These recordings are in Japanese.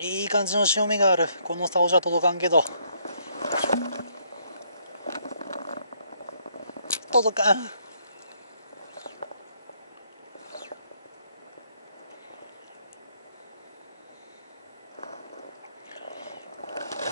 いい感じの潮目がある。この竿じゃ届かんけど。届かん。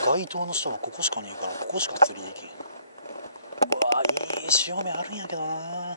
街灯の下はここしかねえからここしか釣りできん。うわいい潮目あるんやけどな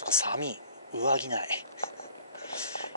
ちょっと寒い。上着ない。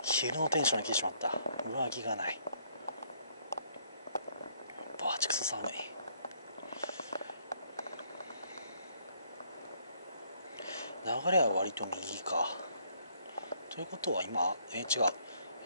昼のテンションに来てしまった。上着がない。バチクソ寒い。流れは割と右か。ということは今えー違う。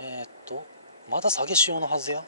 えーっとまだ下げ潮のはずや。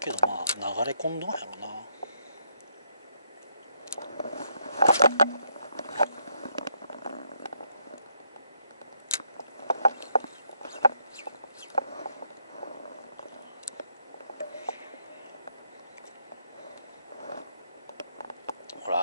けどまあ流れ込んどんやろな。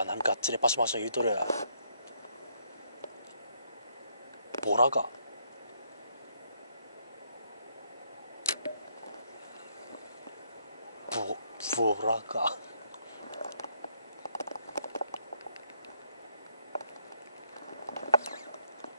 なんかあっちでパシパシ言うとるボラか。ボボラか。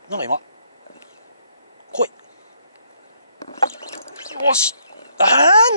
なんか今来い。よし。あ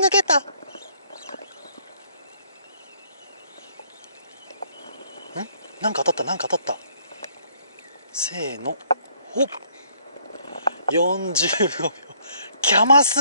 ー抜けた。なんか当たったなんか当たった。せーの。ほっ。45秒。キャマス。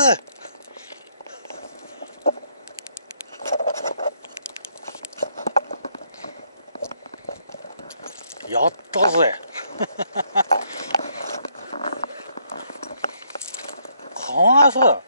やったぜ。かわいそうだ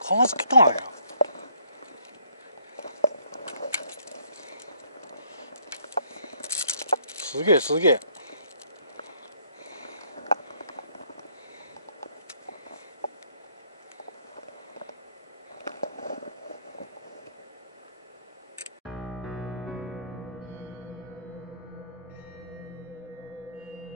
かわいそう来たんやすげえすげえ